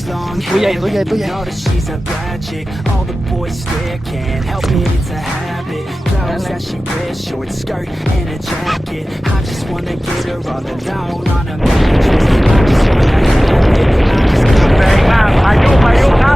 much longer. Tôi dậy, tôi dậy, tôi dậy. Know that she's a bad chick. All the boys stare, can't help it, it's a habit. Clothes that she wears, short skirt and a jacket. I just wanna get her all alone on a mattress. I just wanna have it. I just gotta แรงมากพายุพายุเข้า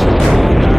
to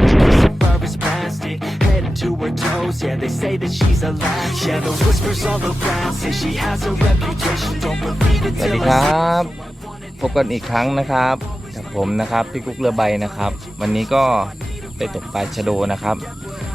her toes, yeah, they say that she's a latch. Yeah, the whispers all around say she has a reputation. Don't believe it สวัส till ดี I ค see รับ พบกันอีกครั้งนะครับกับผมนะครับพี่กุ๊กเรือใบนะครับ วันนี้ก็ไปตกปลาชะโดนะครับ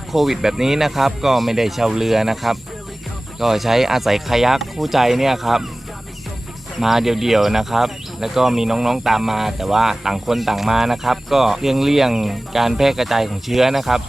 โควิดแบบนี้นะครับก็ไม่ได้เช่าเรือนะครับ ก็ใช้อาศัยคายักคู่ใจเนี่ยครับ มาเดี่ยวๆนะครับ แล้วก็มีน้องๆตามมา แต่ว่าต่างคนต่างมานะครับ ก็เลี่ยงๆการแพร่กระจายของเชื้อนะครับ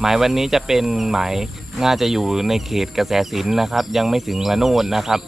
หมายวันนี้จะเป็นหมายน่าจะอยู่ในเขตกระแสสินนะครับ ยังไม่ถึงละโนดนะครับ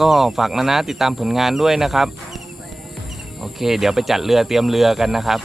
ก็ฝากนะนะติดตามผลงานด้วยนะครับ โอเค เดี๋ยวไปจัดเรือเตรียมเรือกันนะครับ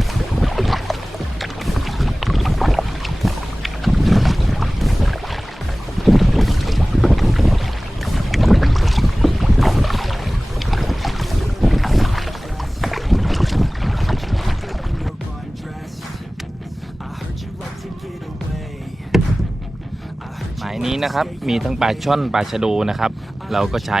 นะครับ มีทั้งปลาช่อนปลาชะโดนะครับ เราก็ใช้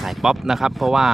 สายป๊อปนะครับ เพราะว่า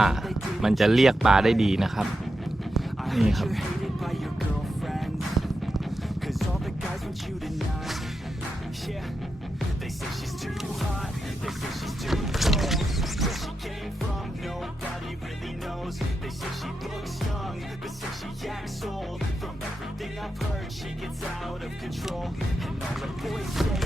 มันจะเรียกปลาได้ดีนะครับ นี่ครับ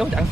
有点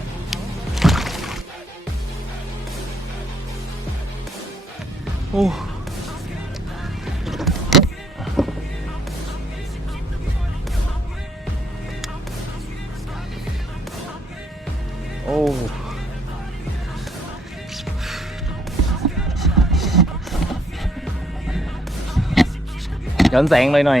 ย้อนแสงเลยหน่อย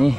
นี่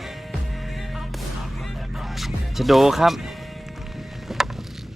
จะโดครับ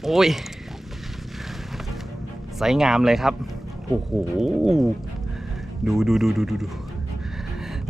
โอ้ยใสงามเลยครับ โอ้โห ดูดูดูดูดูดู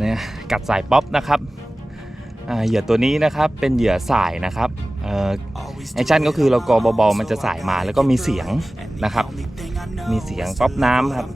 นะกัดสายป๊อปนะครับเหยื่อตัวนี้นะครับเป็นเหยื่อสายนะครับแอคชั่นก็คือเรากอเบาๆมันจะสายมาแล้วก็มีเสียงนะครับ มีเสียงป๊อปน้ำครับ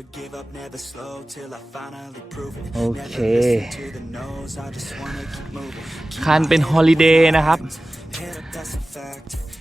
นี่ Never give up, never slow till I finally prove it. โอเค Never listen to the no's, I just wanna keep moving. คันเป็นฮอลิเดย์นะครับ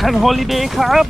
คันฮอลิเดย์ครับ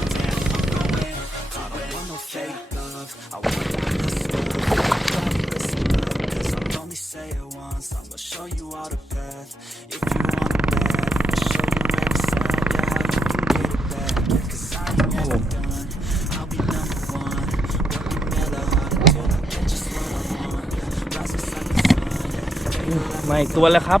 อีกตัวแล้วครับ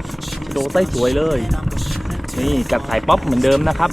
โดไส้สวยเลย นี่กับสายป๊อปเหมือนเดิมนะครับ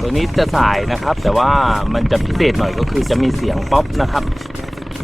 ตัวนี้จะสายนะครับ แต่ว่ามันจะพิเศษหน่อยก็คือจะมีเสียงป๊อปนะครับ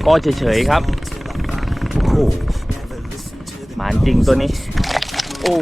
ก็เฉยๆครับโอ้โหหมานจริงตัวนี้ โอ้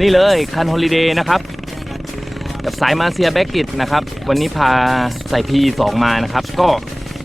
นี่เลยคันฮอลิเดย์นะครับกับสายมาเซียแบ็กกิตนะครับ วันนี้พาใส่ P2 มานะครับ ก็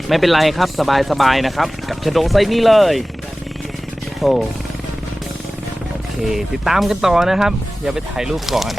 ไม่เป็นไรครับสบายๆนะครับ กับชโดไซนี้เลย โอเค ติดตามกันต่อนะครับ อย่าไปถ่ายรูปก่อน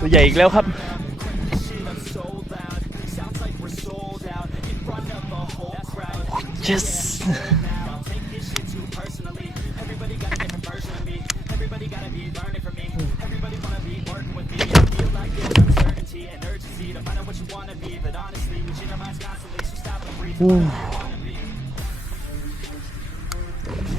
ตัวใหญ่อีกแล้วครับ Shit, I'm so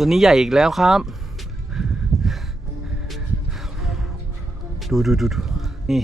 ตัวนี้ใหญ่อีกแล้วครับ ดูดูดูดูนี่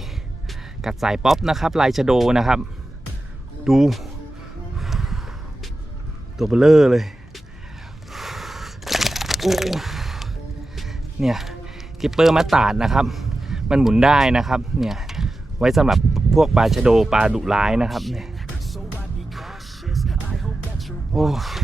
กัดสายป๊อปนะครับ ลายชะโดนะครับ ดู ตัวเบลเลอร์เลยโอ้เนี่ยกิปเปอร์มัตาดนะครับ มันหมุนได้นะครับ เนี่ย ไว้สำหรับพวกปลาชะโดปลาดุร้ายนะครับเนี่ย So I'd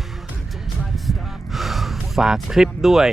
ฝากคลิปด้วย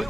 ย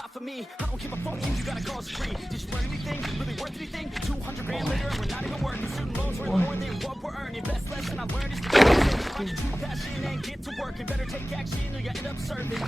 Not for me. I don't give a fuck if you got a cause free. Did you learn anything? Really worth anything? 200 grand later and we're not even working. Student loans worth more than what we're earning. Best lesson I learned is to find your true passion and get to work. And better take action or you end up serving.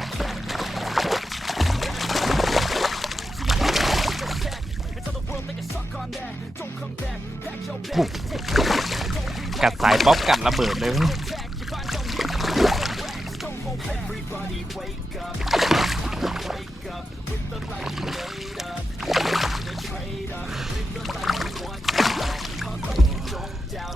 And tell the world they can suck on that. Don't come back. Pack your bag. Take กัดสายป๊อปกัดระเบิดเลย back. You find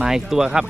มาอีกตัวครับ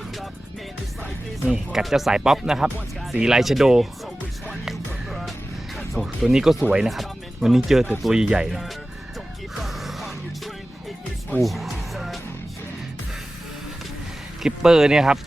นี่กัดเจ้าสายป๊อปนะครับ สีลายชโดโอ้ตัวนี้ก็สวยนะครับ วันนี้เจอแต่ตัวใหญ่ๆเลยโอ้คิปเปอร์เนี่ยครับ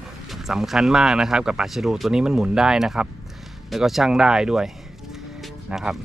สำคัญมากนะครับ กับปลาชโดตัวนี้มันหมุนได้นะครับ แล้วก็ช่างได้ด้วยนะครับ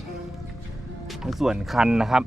ในส่วนคันนะครับ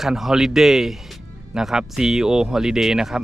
คัน Holiday นะครับ CEO Holiday นะครับ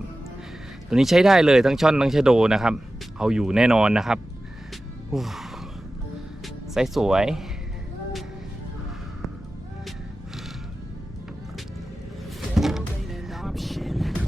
ตัวนี้ใช้ได้เลยทั้งช่อนทั้งชะโดนะครับ เอาอยู่แน่นอนนะครับอู้ไซส์สวย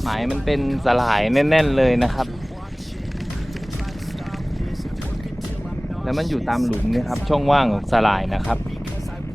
หมายมันเป็นสลายแน่น ๆ เลยนะครับ แล้วมันอยู่ตามหลุมนะครับ ช่องว่างของสลายนะครับ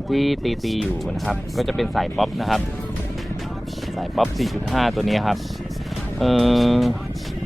ที่ตีตีๆอยู่นะครับ ก็จะเป็นสายป๊อปนะครับ สายป๊อป 4.5 ตัวนี้ครับ เออ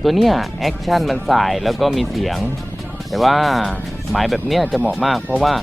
ตัวเนี้ยแอคชั่นมันสายแล้วก็มีเสียง แต่ว่าหมายแบบเนี้ยจะเหมาะมาก เพราะว่า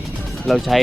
เราใช้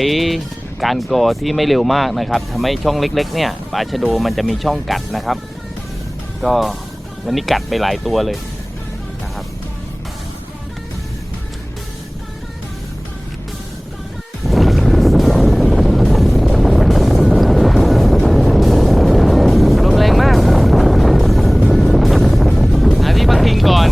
การกอที่ไม่เร็วมากนะครับทำให้ช่องเล็ก ๆ เนี่ยปลาชะโดมันจะมีช่องกัดนะครับ ก็วันนี้กัดไปหลายตัวเลย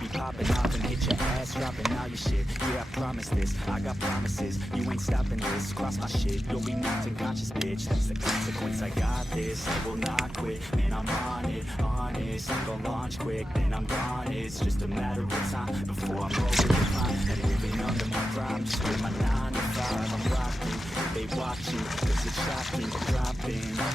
be popping off and hit your ass, dropping all your shit. Yeah, I promise this. I got promises. You ain't stopping this. Cross my shit. You'll be knocked unconscious, bitch. That's the consequence. I got this. I will not quit. Man, I'm on it. Honest. I'm gonna launch quick. Then I'm gone. It's just a matter of time before I'm over the line. And living under my prime. Just with my nine to five. I'm rocking. They watching. Cause it's shocking. Dropping all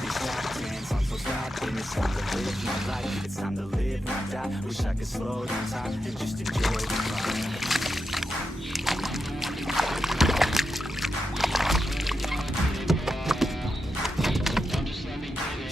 these top. I'm so stopping. It's time to live my life. It's time to live, not die. Wish I could slow down time and just enjoy the ride.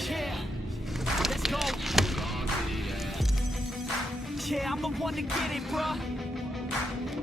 Yeah, let's go. Yeah, I'm the one to get it, bruh.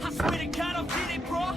I swear to God, I'll get it, bruh.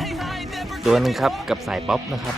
Hey, I ain't never ตัวหนึง give ครับ up. กับสายป๊อปนะครับ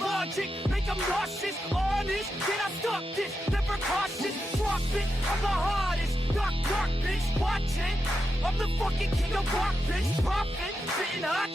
logic, make them nauseous. Honest, can I stop this? Never cautious, drop it. I'm the hardest. Knock, knock, bitch, watch it. I'm the fucking king of rock, bitch. Hot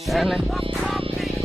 shit. I'm popping,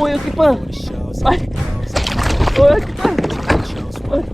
อ้ยคิปเปอร์ไปโอ้ยคิปเปอร์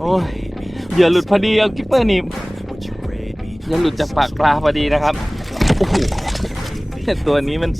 โอ้ยเหยื่อหลุดพอดีเอาคิปเปอร์หนีบเหยื่อหลุดจากปากปลาพอดีนะครับโอ้โหตัวนี้มัน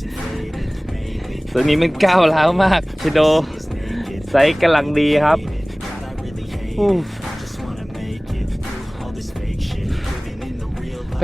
ตัวนี้มันก้าวร้าวมากชโดไซส์กำลังดีครับอู้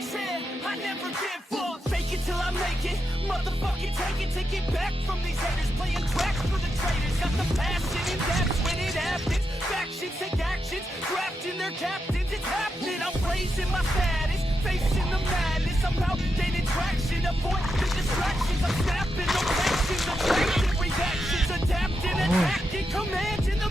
Said I never give up. Fake it till I make it. Motherfucking take it. Take it back from these haters. Playing tracks for the traitors. Got the passion and that's when it happens. Factions take actions. Drafting their captains. It's happening. I'm blazing my status. Facing the madness. I'm out gaining traction. Avoid the distractions. I'm snapping. No actions. Attracting reactions. Adapting. Oh. Attacking. Commanding the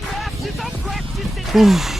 masses. I'm practicing.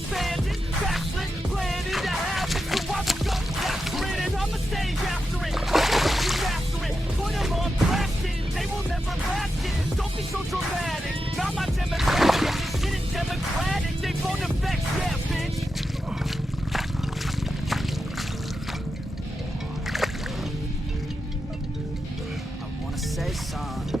say something.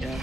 Yeah.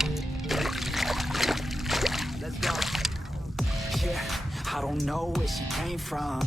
Let's go. Yeah, I don't know where she came from,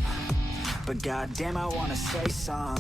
but goddamn, I wanna say some.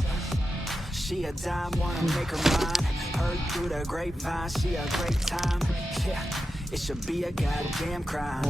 She a dime, wanna make her mine. Heard through the grapevine, she a great time. Yeah, it should be a goddamn crime.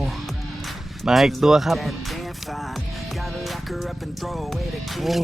มาอีกตัวครับ That damn fine. Gotta lock her up and throw away the key.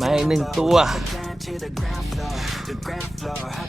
มาอีกหนึ่งตัว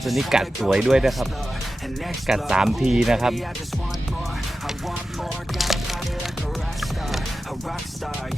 ตัวนี้กัดสวยด้วยนะครับ กัดสามทีนะครับ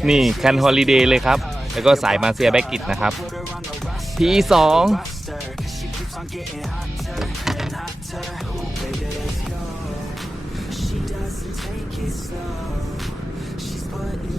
นี่คันฮอลิเดย์เลยครับ แล้วก็สายมาเซียแบกกิตนะครับทีสอง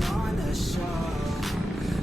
on a show.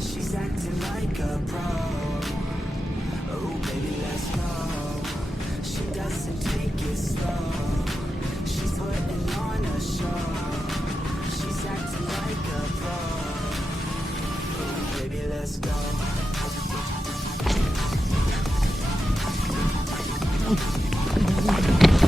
She's acting like a pro. Oh, baby, let's go. She doesn't take it slow. She's putting on a show. She's acting like a pro. Oh, baby, let's go.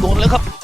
โดนแล้วครับ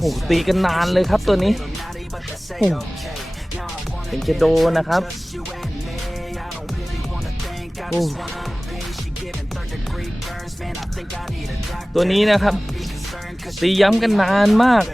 โอ้ตีกันนานเลยครับตัวนี้เป็นเจโดนะครับตัวนี้นะครับ ตีย้ำกันนานมาก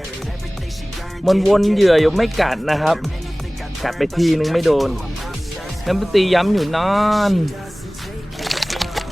มันวนเหยื่ออยู่ไม่กัดนะครับ กัดไปทีนึงไม่โดนแล้วไปตีย้ำอยู่นาน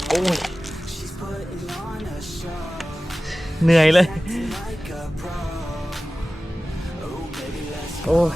โอ้ยเหนื่อยเลย โอ้ย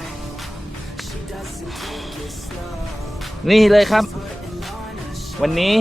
นี่เลยครับ วันนี้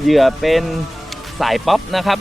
เหยื่อเป็นสายป๊อปนะครับ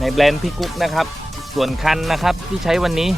ในแบรนด์พี่กุ๊กนะครับ ส่วนคันนะครับที่ใช้วันนี้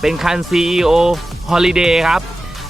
เป็นคัน CEO Holiday ครับ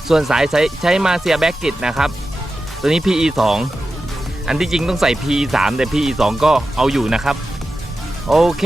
ส่วนสายใช้ใช้มาเซียแบ็กกิตนะครับ ตัวนี้ PE 2 อันที่จริงต้องใส่ PE 3แต่ PE 2ก็เอาอยู่นะครับ โอเค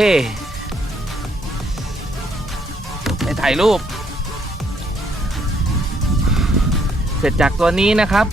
ถ่ายรูป เสร็จจากตัวนี้นะครับ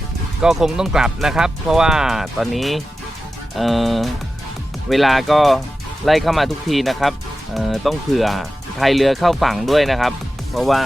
ก็คงต้องกลับนะครับ เพราะว่าตอนนี้เเวลาก็ไล่เข้ามาทุกทีนะครับต้องเผื่อพายเรือเข้าฝั่งด้วยนะครับ เพราะว่า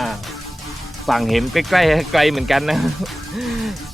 ฝั่งเห็นใกล้ๆไกลเหมือนกันนะ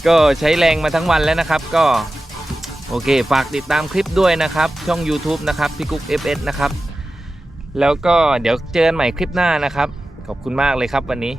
ก็ใช้แรงมาทั้งวันแล้วนะครับ ก็โอเค ฝากติดตามคลิปด้วยนะครับ ช่อง YouTube นะครับ พี่กุ๊ก FS นะครับ แล้วก็เดี๋ยวเจอกันใหม่คลิปหน้านะครับ ขอบคุณมากเลยครับวันนี้